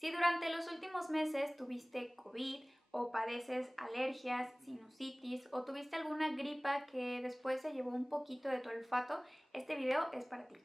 Si durante los últimos meses tuviste COVID o padeces alergias, sinusitis o tuviste alguna gripa que después se llevó un poquito de tu olfato, este video es para ti.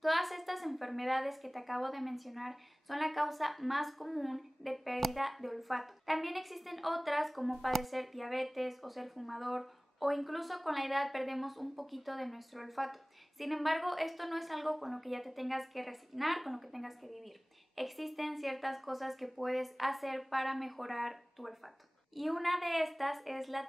Todas estas enfermedades que te acabo de mencionar son la causa más común de pérdida de olfato. También existen otras como padecer diabetes o ser fumador o incluso con la edad perdemos un poquito de nuestro olfato. Sin embargo, esto no es algo con lo que ya te tengas que resignar, con lo que tengas que vivir. Existen ciertas cosas que puedes hacer para mejorar tu olfato. Y una de estas es la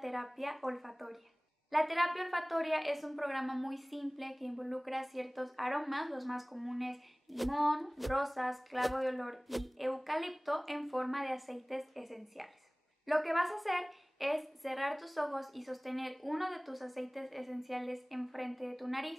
terapia olfatoria. La terapia olfatoria es un programa muy simple que involucra ciertos aromas, los más comunes limón, rosas, clavo de olor y eucalipto en forma de aceites esenciales. Lo que vas a hacer es cerrar tus ojos y sostener uno de tus aceites esenciales enfrente de tu nariz.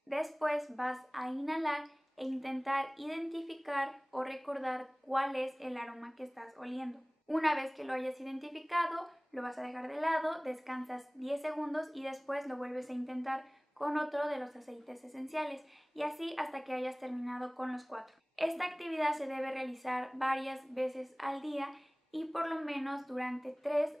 Después vas a inhalar e intentar identificar o recordar cuál es el aroma que estás oliendo. Una vez que lo hayas identificado, lo vas a dejar de lado, descansas 10 segundos y después lo vuelves a intentar con otro de los aceites esenciales y así hasta que hayas terminado con los cuatro. Esta actividad se debe realizar varias veces al día y por lo menos durante 3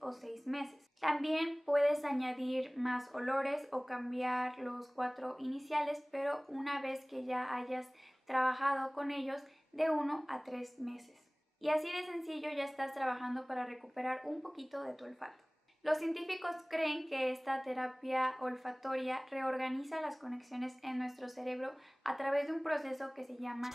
o 6 meses. También puedes añadir más olores o cambiar los cuatro iniciales, pero una vez que ya hayas trabajado con ellos de 1 a 3 meses. Y así de sencillo ya estás trabajando para recuperar un poquito de tu olfato. Los científicos creen que esta terapia olfatoria reorganiza las conexiones en nuestro cerebro a través de un proceso que se llama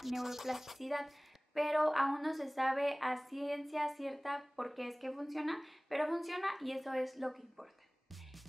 neuroplasticidad, pero aún no se sabe a ciencia cierta por qué es que funciona, pero funciona y eso es lo que importa.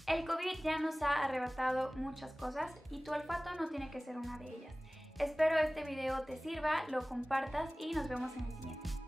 El COVID ya nos ha arrebatado muchas cosas y tu olfato no tiene que ser una de ellas. Espero este video te sirva, lo compartas y nos vemos en el siguiente.